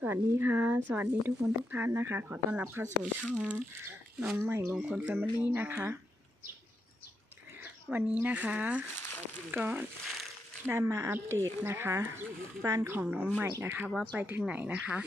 สวัสดีค่ะ สวัสดีทุกคนทุกท่านนะคะ ขอต้อนรับเข้าสู่ช่องน้องใหม่มงคลแฟมิลี่นะคะ วันนี้นะคะ ก็ได้มาอัปเดตนะคะ บ้านของน้องใหม่นะคะ ว่าไปถึงไหนนะคะ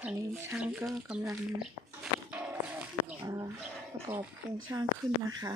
ตอนนี้ช่างก็กำลังประกอบโครงสร้างขึ้นนะคะ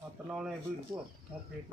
อตะนอเลยบื้นพวกมอเพชร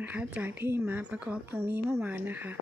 นะคะ จากที่มาประกอบตรงนี้เมื่อวานนะคะ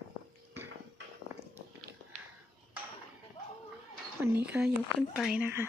วันนี้ก็ยกขึ้นไปนะคะ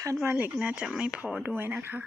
คาดว่าเหล็กน่าจะไม่พอด้วยนะคะ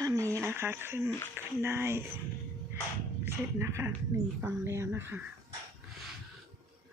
ท่านี้นะคะขึ้นขึ้นได้เสร็จนะคะหนึ่งฝั่งแล้วนะคะ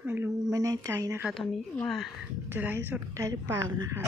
ไม่รู้ไม่แน่ใจนะคะ ตอนนี้ว่าจะไลฟ์สดได้หรือเปล่านะคะ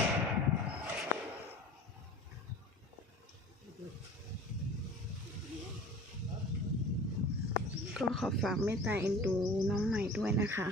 ก็ขอฝากเมตตาเอ็นดูน้องใหม่ด้วยนะคะ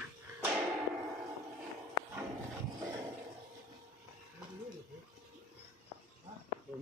เดี๋ย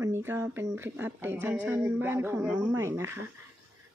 วนู่นวันนี้ก็เป็นคลิปอัปเดตสั้นๆบ้านของน้องใหม่นะคะ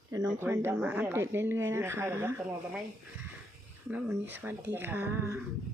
เดี๋ยวน้องควันจะมาอัปเดตเรื่อยๆนะคะตะนอทำไมแล้ววันนี้สวัสดีค่ะ